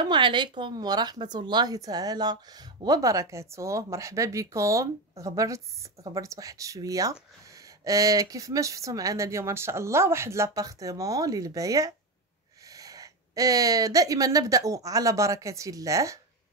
السلام عليكم ورحمة الله تعالى وبركاته. مرحبا بكم. غبرت غبرت واحد شوية. آه كيف ما شفتوا معنا اليوم إن شاء الله واحد l'appartement للبيع. آه دائما نبدأ على بركة الله.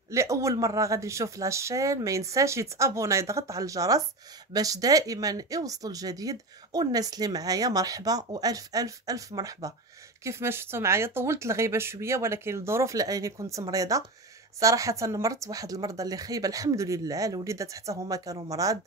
لأول مرة غادي يشوف la chaîne ما ينساش يتابونا يضغط على الجرس باش دائما يوصلوا الجديد والناس اللي معايا. مرحبا وألف ألف ألف مرحبا. كيف ما شفتوا معايا طولت الغيبة شوية ولكن الظروف لأني كنت مريضة. صراحة مرضت واحد المرضى اللي خايبة الحمد لله. الوليدات حتى هما كانوا مرض.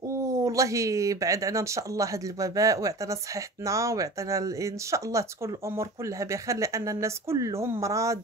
والله بعد عنا إن شاء الله هذا الوباء ويعطينا صحتنا ويعطينا إن شاء الله تكون الأمور كلها بخير لأن الناس كلهم مرض.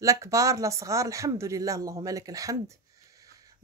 لا كبار لا صغار الحمد لله اللهم لك الحمد.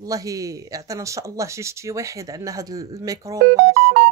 الله يعطينا إن شاء الله شي شتي واحد عندنا هذا الميكرو وهذا الشيء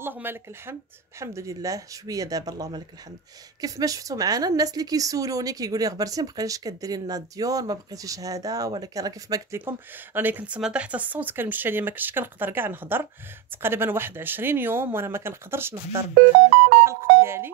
اللهم لك الحمد. الحمد لله. شوية دابا اللهم لك الحمد. كيف ما شفتوا معنا الناس اللي كيسولوني كيقولوا لي غبرتي ما بقيتيش كديري لنا الديون ما بقيتيش هذا ولكن راه كيف ما قلت لكم راني كنت مريضه حتى الصوت كان مشى لي ما كنتش كنقدر كاع نهضر. تقريبا واحد 20 يوم وأنا ما كنقدرش نهضر بالحلق ديالي.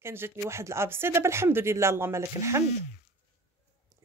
كان جاتني واحد الأبسي. دابا الحمد لله اللهم لك الحمد.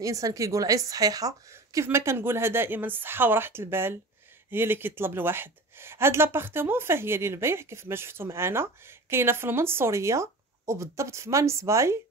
الإنسان كيقول عيش صحيحة. كيف ما كنقولها دائما الصحة وراحة البال هي اللي كيطلب الواحد. هاد l'appartement فهي للبيع كيف ما شفتوا معنا كاينة في المنصورية وبالضبط في مانسباي.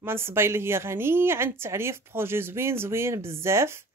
مانسباي اللي هي غنيه عن التعريف projet زوين زوين بزاف.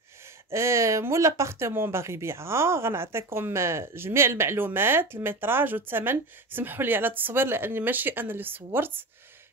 أه مول l'appartement باغي يبيعها. غنعطيكم جميع المعلومات ال métrage والثمن. سمحوا لي على التصوير لأني ماشي أنا اللي صورت.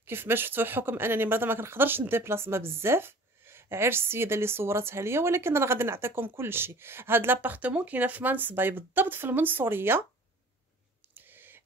كيف ما شفتوا حكم أنني مريضه ما كنقدرش ن déplacer بزاف. غير السيدة اللي صورتها ليا ولكن أنا غادي نعطيكم كل شيء هاد l'appartement كاينة في مانسباي بالضبط في المنصورية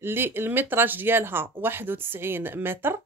اللي ال métrage ديالها 91 متر.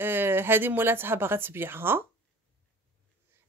آه هذه مولاتها باغا تبيعها.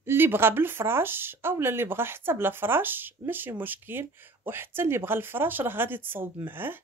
اللي بغى بالفراش أولا اللي بغى حتى بلا فراش ماشي مشكل. وحتى اللي بغى الفراش راه غادي تصاوب معاه.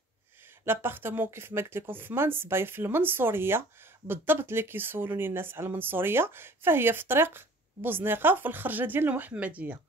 l'appartement كيف ما قلت لكم في مانسباي في المنصورية بالضبط اللي كيسولوني الناس على المنصورية فهي في طريق بوزنيقة في الخرجة ديال المحمدية.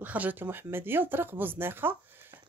الخرجة المحمدية وطريق بوزنيقة.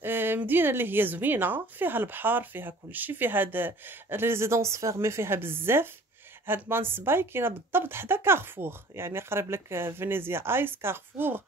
آه، مدينة اللي هي زوينة فيها البحر فيها كل شيء فيها هاد résidences fermées فيها بزاف. هاد مانسباي كاينة بالضبط حدا كارفور يعني قريب لك Venezia Ice كارفور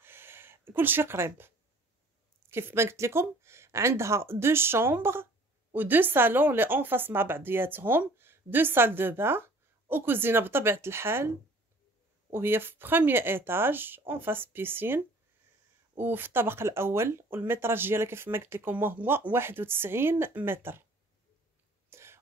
كلشي قريب. كيف ما قلت لكم عندها deux chambres و deux salons اللي en face مع بعضياتهم. deux salles de bain وكوزينه بطبيعة الحال وهي في première étage en face piscine وفي الطابق الأول وال métrage ديالها كيف ما قلت لكم هو 91 متر.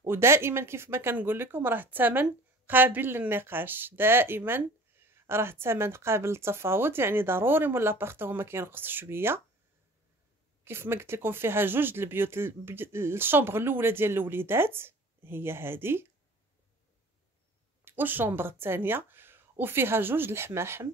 ودائما كيف ما كنقول لكم راه الثمن قابل للنقاش. دائما راه الثمن قابل للتفاوض يعني ضروري من l'appartement كينقص شوية. كيف ما قلت لكم فيها جوج البيوت ال chambre الأولى ديال الوليدات هي هذه وال chambre الثانية وفيها جوج الحماحم.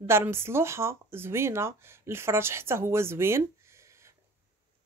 دار مصلوحه زوينة الفراش حتى هو زوين.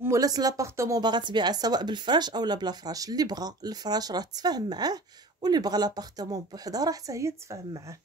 مولات l'appartement باغا تبيعها سواء بالفراش اولا بلا فراش. اللي بغى الفراش راه تفاهم معاه واللي بغى l'appartement بوحدها راه حتى هي تفاهم معاه.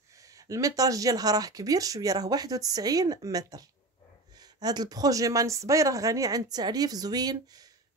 ال métrage ديالها راه كبير شوية راه 91 متر. هاد ال projet مانسباي راه غني عن التعريف زوين.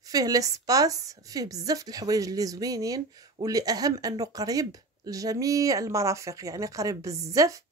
فيه les espaces verts بزاف الحوايج اللي زوينين واللي أهم أنه قريب. لجميع المرافق يعني قريب بزاف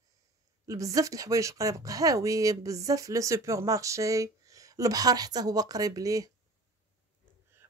بزاف الحوايج قريب قهاوي بزاف le supermarché البحر حتى هو قريب ليه.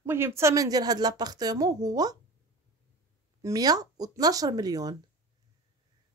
المهم الثمن ديال هاد l'appartement هو 112 مليون.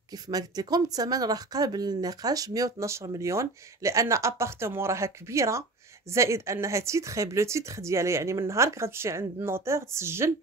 كيف ما قلت لكم الثمن راه قابل للنقاش 112 مليون لأن appartement راها كبيرة زائد أنها titrée ب le titre ديالها يعني من نهارك غتمشي عند ال notaire تسجل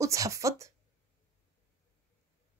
وتحفظ.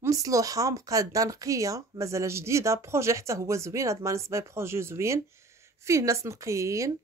مصلوحة مقادة نقية مازال جديدة projet حتى هو زوين هاد مانسباي projet زوين. فيه ناس نقيين.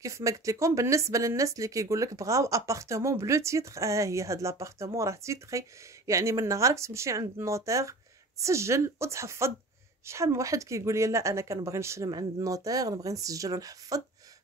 كيف ما قلت لكم بالنسبة للناس اللي كيقول لك بغاو appartement ب le titre آه هي هاد l'appartement راه titrée يعني من نهارك تمشي عند ال notaire تسجل وتحفظ. شحال من واحد كيقول لي لا أنا كنبغي نشري من عند ال notaire نبغي نسجل ونحفظ.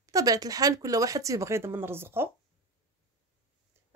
بطبيعة الحال كل واحد تيبغي يضمن رزقه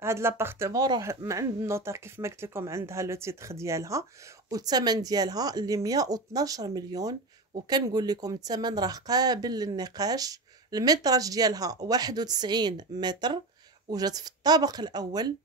هاد l'appartement من عند ال notaire كيف ما قلت لكم عندها le titre ديالها والثمن ديالها اللي 112 مليون. وكنقول لكم الثمن راه قابل للنقاش. ال métrage ديالها 91 متر وجات في الطابق الأول.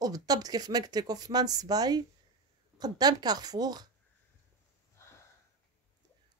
وبالضبط كيف ما قلت لكم في مانسباي قدام كارفور.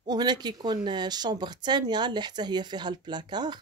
وهنا كيكون ال chambre الثانية اللي حتى هي فيها البلاكار.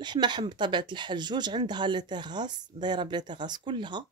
الحماحم بطبيعة الحال جوج عندها les terrasses دايرة ب les terrasses كلها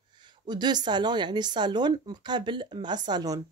و deux salons يعني صالون مقابل مع صالون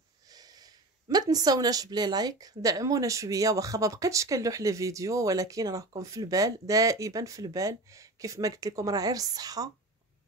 ما تنساوناش ب les likes دعمونا شوية واخا ما بقيتش كنلوح les vidéos ولكن راكم في البال دائما في البال. كيف ما قلت لكم راه غير الصحة.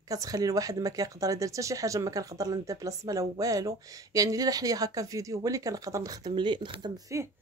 كتخلي الواحد ما كيقدر يدير حتى شي حاجة ما كنقدر لا ن déplace لا والو. يعني إلا لي هكا فيديو هو اللي كنقدر نخدم ليه نخدم فيه.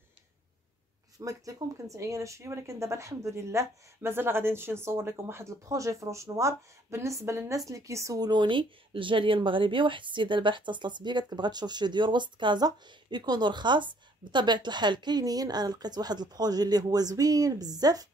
ما قلت لكم كنت عيانة شوية ولكن دابا الحمد لله مازال غادي نمشي نصور لكم واحد ال projet ف Roches Noires. بالنسبة للناس اللي كيسولوني الجالية المغربية واحد السيدة البارح اتصلت بي قالت بغات تشوف شي ديور وسط كازا يكونوا رخاص بطبيعة الحال كاينين أنا لقيت واحد ال projet اللي هو زوين بزاف.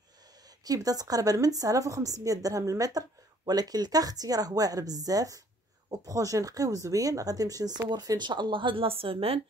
كيبدا تقريبا من 9500 درهم المتر ولكن ال quartier راه واعر بزاف. و projet نقي وزوين غادي نمشي نصور فيه إن شاء الله هاد la semaine.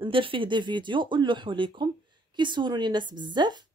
ندير فيه des vidéos ونلوحو لكم كيسولوني الناس بزاف.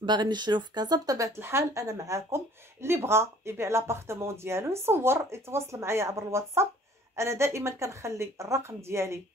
باغي نشريو في كازا بطبيعة الحال أنا معاكم. اللي بغى يبيع l'appartement ديالو يصور يتواصل معايا عبر الواتساب. أنا دائما كنخلي الرقم ديالي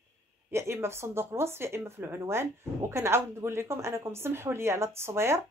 يا إما في صندوق الوصف يا إما في العنوان. وكنعاود نقول لكم أنكم سمحوا لي على التصوير.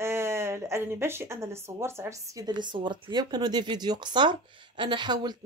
آه لأنني ماشي أنا اللي صورت عرس السيدة اللي صورت ليا وكانوا دي فيديو قصار. أنا حاولت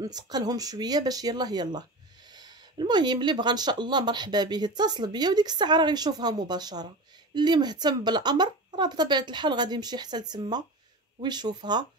نتقلهم شوية باش يلا يلا. المهم اللي بغى ان شاء الله مرحبا به يتصل بيا وديك الساعة راه يشوفها مباشرة. اللي مهتم بالأمر راه بطبيعة الحال غادي يمشي حتى لتما ويشوفها.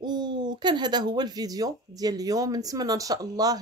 وكان هذا هو الفيديو ديال اليوم. نتمنى إن شاء الله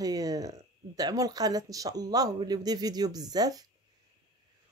تدعموا القناة إن شاء الله ويوليو دي فيديو بزاف.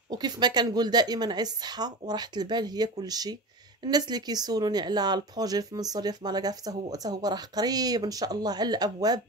وكيف ما كنقول دائما عي الصحة وراحة البال هي كل شيء. الناس اللي كيسولوني على البروجي في منصورية في مالاكا حتى هو حتى هو راه قريب إن شاء الله على الأبواب.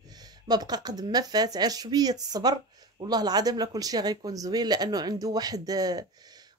ما بقى قد ما فات غير شوية الصبر. والله العظيم لا كل شيء غيكون زوين لأنه عنده واحد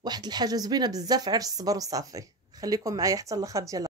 واحد الحاجة زوينة بزاف غير الصبر وصافي. خليكم معايا حتى الأخر ديال